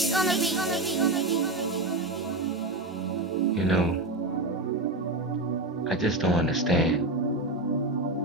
You know, I just don't understand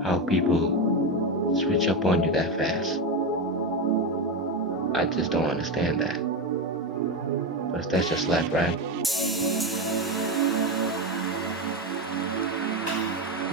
how people switch up on you that fast. I just don't understand that. But that's just life, right?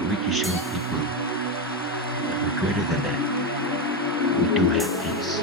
We can show people that we're greater than that. We do have peace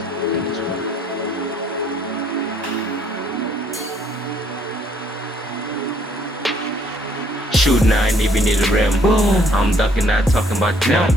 Shooting, I ain't even need a rim. Boom. I'm ducking, not talking about them.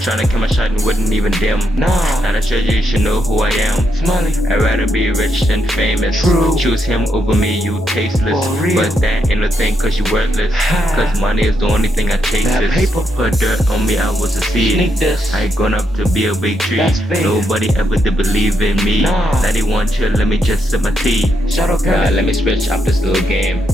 Trying to kill my shot and wouldn't even dim. No. Now that shows you, you should know who I am. Smiley. I'd rather be rich than famous. True. Choose him over me, you tasteless. But that ain't a thing cause you worthless. Cause money is the only thing I chase. That paper. Put dirt on me, I was a seed. Sneak this. I ain't grown up to be a big tree. Nobody ever did believe in me. Nah. They want you, let me just sip my tea. Out Nah, girl. let me switch up this little game.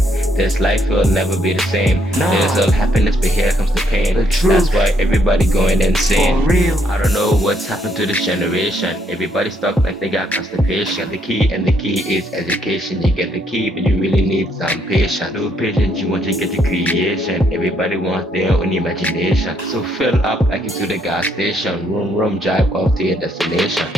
This life will never be the same. Nah. There's all happiness, but here comes the pain. The truth. That's why everybody going insane. For real. I don't know what's happened to this generation. Everybody stuck like they got constipation. The key and the key is education. You get the key, but you really need some patience. No patience, you want to get the creation. Everybody wants their own imagination. So fill up like into the gas station. Room, room, drive off to your destination.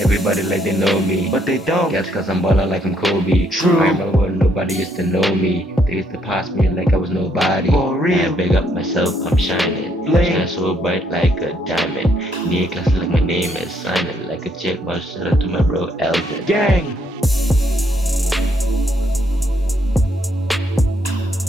Everybody like they know me. But they don't. Guess cause I'm ballin' like I'm Kobe. True. I remember when nobody used to know me. They used to pass me like I was nobody. For real. I big up myself, I'm shining. Shine so bright like a diamond. Near class like my name is signing like a chick. But shout out to my bro Elvin. Gang.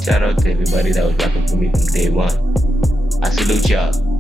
Shout out to everybody that was rocking for me from day one. I salute y'all.